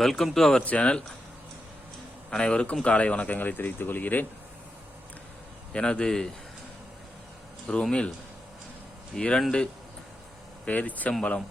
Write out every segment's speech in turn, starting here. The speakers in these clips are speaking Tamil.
வெல்கம் டு அவர் சேனல் அனைவருக்கும் காலை வணக்கங்களை தெரிவித்துக் கொள்கிறேன். எனது ரூமில் இரண்டு பேரிச்சம்பழம்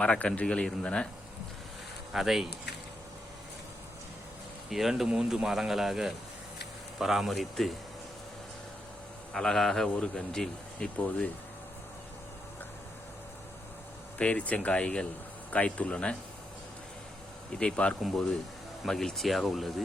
மரக்கன்றுகள் இருந்தன. அதை இரண்டு மூன்று மாதங்களாக பராமரித்து அழகாக ஒரு கன்றில் இப்போது பேரிச்சங்காய்கள் காய்த்துள்ளன. இதை பார்க்கும்போது மகிழ்ச்சியாக உள்ளது.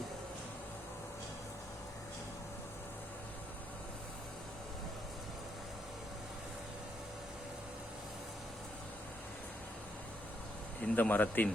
இந்த மரத்தின்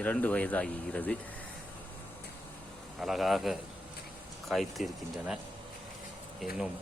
இரண்டு வயதாகிறது அழகாக காய்த்து இருக்கின்றன இன்னும்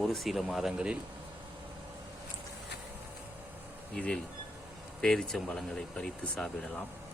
ஒரு சில மாதங்களில் இதில் பேரிச்சம்பழங்களை பறித்து சாப்பிடலாம்.